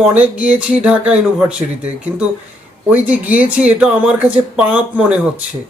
অনেক গিয়েছি ঢাকা ইউনিভার্সিটিতে, কিন্তু ওই যে গিয়েছি, এটা আমার কাছে পাপ মনে হচ্ছে।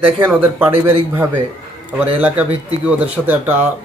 দেখেন ওদের পারিবারিকভাবে, আবার এলাকা ভিত্তিক ওদের সাথে একটা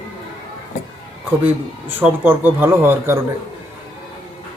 খুবই সম্পর্ক ভালো হওয়ার কারণে।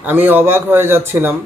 আমি অবাক হয়ে যাচ্ছিলাম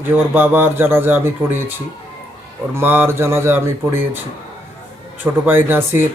যে ওর বাবার জানাজা আমি পড়িয়েছি, ওর মার জানাজা আমি পড়িয়েছি, ছোট ভাই নাসির।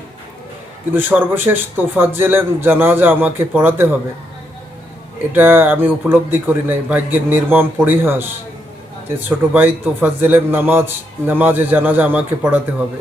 কিন্তু সর্বশেষ তোফাজ্জেলের জানাজা আমাকে পড়াতে হবে। এটা আমি উপলব্ধি করি নাই। ভাগ্যের নির্মম পরিহাস যে ছোট ভাই তোফাজ্জেলের নামাজ, নামাজে জানাজা আমাকে পড়াতে হবে।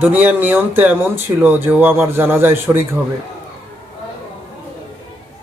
দুনিয়ার নিয়ম তো এমন ছিল যে ও আমার জানাজায় শরিক হবে।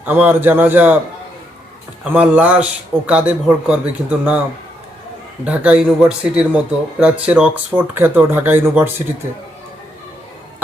আমার জানাজা, আমার লাশ ও কাঁধে ভর করবে, কিন্তু না। ঢাকা ইউনিভার্সিটির মতো প্রাচ্যের অক্সফোর্ড খ্যাত ঢাকা ইউনিভার্সিটিতে।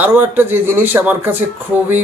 আরও একটা যে জিনিস আমার কাছে খুবই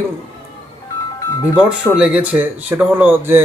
বিবর্ষ লেগেছে, সেটা হলো যে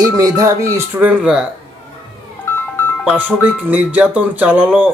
এই মেধাবী স্টুডেন্টরা পাশবিক নির্যাতন চালালো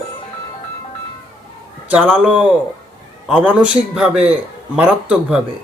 চালালো অমানসিকভাবে, মারাত্মকভাবে।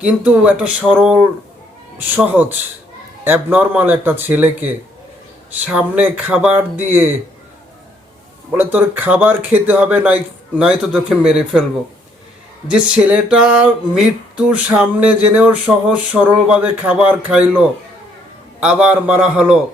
কিন্তু একটা সরল, সহজ অ্যাবনর্মাল একটা ছেলেকে সামনে খাবার দিয়ে বলে, তোর খাবার খেতে হবে নাই নয়তো তোকে মেরে ফেলব। যে ছেলেটা মৃত্যুর সামনে জেনেও সহজ সরলভাবে খাবার খাইলো, আবার মারা হলো।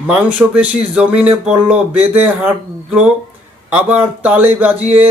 মাংসপেশি জমিনে পড়ল, বেঁধে হাঁটলো, আবার তালে বাজিয়ে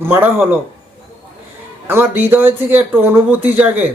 মারা হলো। আমার হৃদয় থেকে একটা অনুভূতি জাগে।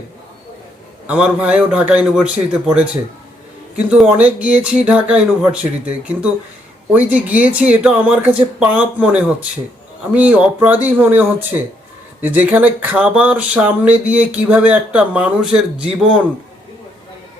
আমার ভাইও ঢাকা ইউনিভার্সিটিতে পড়েছে। কিন্তু অনেক গিয়েছি ঢাকা ইউনিভার্সিটিতে, কিন্তু ওই যে গিয়েছি, এটা আমার কাছে পাপ মনে হচ্ছে। আমি অপরাধী মনে হচ্ছে। যে যেখানে খাবার সামনে দিয়ে কীভাবে একটা মানুষের জীবন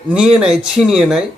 নিয়ে নেয়, ছিনিয়ে নেয়,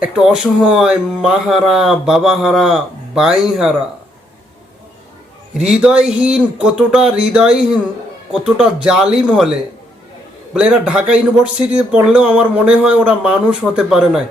একটা অসহায় মাহারা, বাবাহারা, বাইহারা। হৃদয়হীন, কতটা হৃদয়হীন, কতটা জালিম হলে। বলে এরা ঢাকা ইউনিভার্সিটিতে পড়লেও আমার মনে হয় ওরা মানুষ হতে পারে নাই।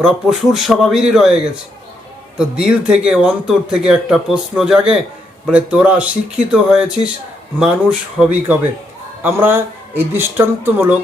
ওরা পশুর স্বভাবেরই রয়ে গেছে। তো দিল থেকে, অন্তর থেকে একটা প্রশ্ন জাগে বলে তোরা শিক্ষিত হয়েছিস, মানুষ হবি কবে? আমরা এই দৃষ্টান্তমূলক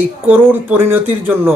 এই করুণ পরিণতির জন্য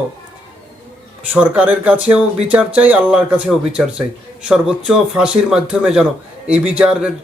সরকারের কাছেও বিচার চাই, আল্লাহর কাছেও বিচার চাই। সর্বোচ্চ ফাঁসির মাধ্যমে যেন এই বিচারের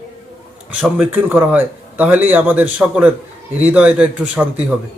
সম্মুখীন করা হয়, তাহলেই আমাদের সকলের হৃদয়টা একটু শান্তি হবে।